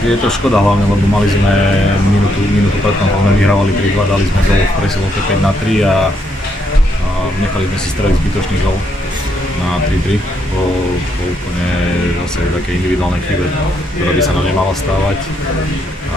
je to škoda hlavne, lebo mali sme minútu, minútu predtým, sme vyhrávali 3 dali sme gol v presilovke 5 na 3 a, a nechali sme si streliť zbytočný gol na 3-3 po, po úplne zase také individuálnej chybe, ktorá by sa nám nemala stávať.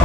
A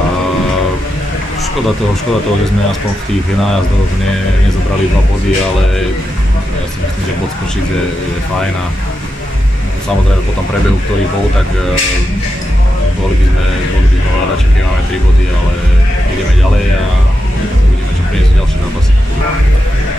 škoda toho, škoda toho, že sme aspoň v tých nájazdoch ne, nezobrali dva body, ale ja si myslím, že bod Košic je, je fajn a samozrejme po tom prebehu, ktorý bol, tak boli by sme, boli by sme rada, keď máme 3 body, ale ideme ďalej a uvidíme, čo prinesú ďalšie zápasy.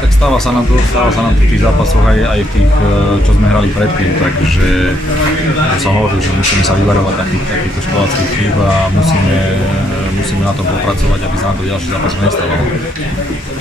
Tak stáva sa nám to, stáva sa nám to v tých zápasoch aj, aj v tých, eh, čo sme hrali predtým, takže to som hovoril, že musíme sa vyvarovať takých, takýchto školáckých chýb a musíme, musíme na tom popracovať, aby sa nám to ďalší zápas nestávalo.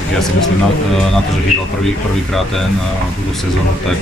Tak ja si myslím na, na to, že chytal prvý, prvýkrát ten túto sezónu, tak,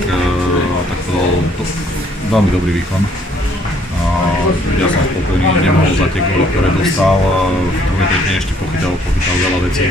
tak to, to veľmi dobrý výkon. Ja som spokojný, nemohol za tie góly, ktoré dostal. V druhej tretine ešte pochytal, pochytal veľa vecí.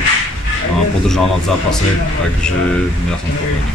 Podržal nás v zápase, takže ja som spokojný.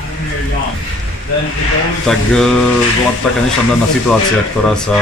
Tak e, bola to taká neštandardná situácia, ktorá sa,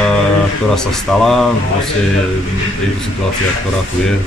ktorá sa stala. Proste je to situácia, ktorá tu je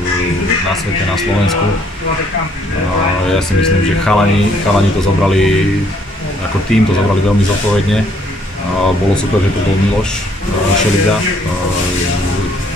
na svete, na Slovensku. Ja si myslím, že chalani, chalani to zobrali, ako tým to zobrali veľmi zodpovedne. Bolo super, že to bol Miloš Šeliga.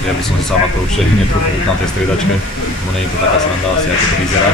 Ja by som sa na to určite netrúfal na tej striedačke, lebo nie je to taká sranda asi, ako to vyzerá.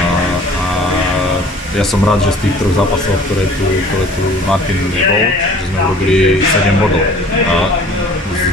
A, a ja som rád, že z tých troch zápasov, ktoré tu, ktoré tu Martin nebol, že sme urobili 7 bodov. A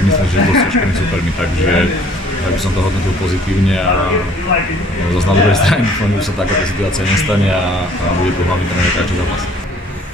myslím, že to s ťažkými supermi, takže tak by som to hodnotil pozitívne a no, zase na druhej strane dúfam, že sa takáto situácia nestane a, a bude tu hlavný tréner každý zápas.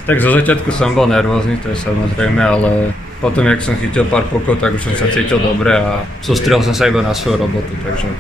Tak zo začiatku som bol nervózny, to je samozrejme, ale potom, jak som chytil pár pokov, tak už som sa cítil dobre a sústrel som sa iba na svoju robotu, takže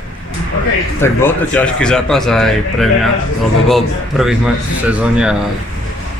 tak bol to ťažký zápas aj pre mňa, lebo bol prvý v mojej sezóne a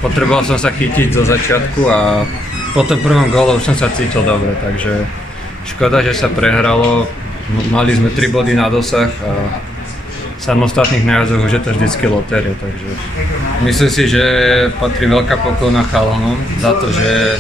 potreboval som sa chytiť zo začiatku a po tom prvom góle už som sa cítil dobre, takže škoda, že sa prehralo. Mali sme 3 body na dosah a samostatných už je to vždycky lotéria, takže myslím si, že patrí veľká poklona chalanom za to, že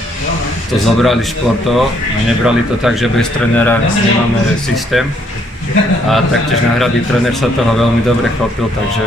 to zobrali športov a nebrali to tak, že bez trénera nemáme systém, a taktiež náhradný tréner sa toho veľmi dobre chopil, takže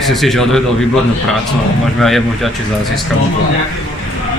myslím si, že odvedol výbornú prácu, môžeme aj jemu vďačiť za získanú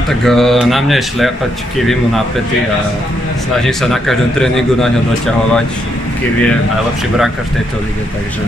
tak uh, na mne je šliapať Kivimu na pety a snažím sa na každom tréningu na ňo doťahovať. Kivi je najlepší brankár v tejto lige, takže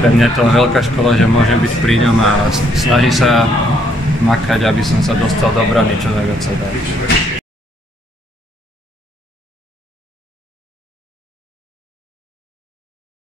pre mňa je to veľká škola, že môžem byť pri ňom a snažím sa makať, aby som sa dostal do brany čo najviac sa dá.